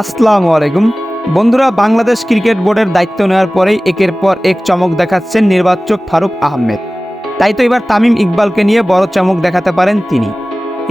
আসসালামু আলাইকুম। বন্ধুরা, বাংলাদেশ ক্রিকেট বোর্ডের দায়িত্ব নেওয়ার পরেই একের পর এক চমক দেখাচ্ছেন নির্বাচক ফারুক আহমেদ। তাই তো এবার তামিম ইকবালকে নিয়ে বড় চমক দেখাতে পারেন তিনি।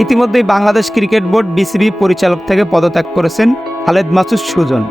ইতিমধ্যেই বাংলাদেশ ক্রিকেট বোর্ড বিসিবি পরিচালক থেকে পদত্যাগ করেছেন খালেদ মাসুদ সুজন।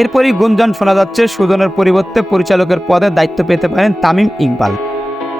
এরপরই গুঞ্জন শোনা যাচ্ছে, সুজনের পরিবর্তে পরিচালকের পদে দায়িত্ব পেতে পারেন তামিম ইকবাল।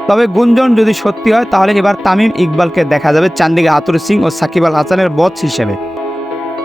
তবে গুঞ্জন যদি সত্যি হয়, তাহলে এবার তামিম ইকবালকে দেখা যাবে চান্দিগা আতুর সিং ও সাকিব আল হাসানের বচ হিসেবে।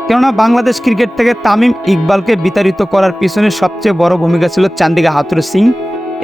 কেননা বাংলাদেশ ক্রিকেট থেকে তামিম ইকবালকে বিতাড়িত করার পিছনে সবচেয়ে বড় ভূমিকা ছিল চান্দিগা হাতুর সিং।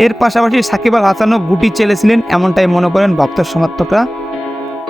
এর পাশাপাশি সাকিব আল হাসানও গুটি চেলেছিলেন এমনটাই মনে করেন ভক্ত সমর্থকরা।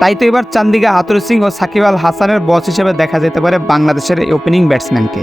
তাই তো এবার চান্দিগা হাতুর সিং ও সাকিব আল হাসানের বস হিসেবে দেখা যেতে পারে বাংলাদেশের ওপেনিং ব্যাটসম্যানকে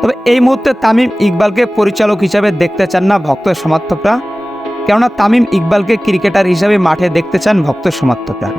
তবে এই মুহূর্তে তামিম ইকবালকে পরিচালক হিসাবে দেখতে চান না ভক্ত সমর্থকরা। কেননা তামিম ইকবালকে ক্রিকেটার হিসাবে মাঠে দেখতে চান ভক্ত সমর্থকরা।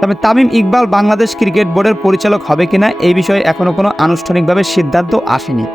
তবে তামিম ইকবাল বাংলাদেশ ক্রিকেট বোর্ডের পরিচালক হবে কিনা এই বিষয়ে এখনও কোনো আনুষ্ঠানিকভাবে সিদ্ধান্ত আসেনি।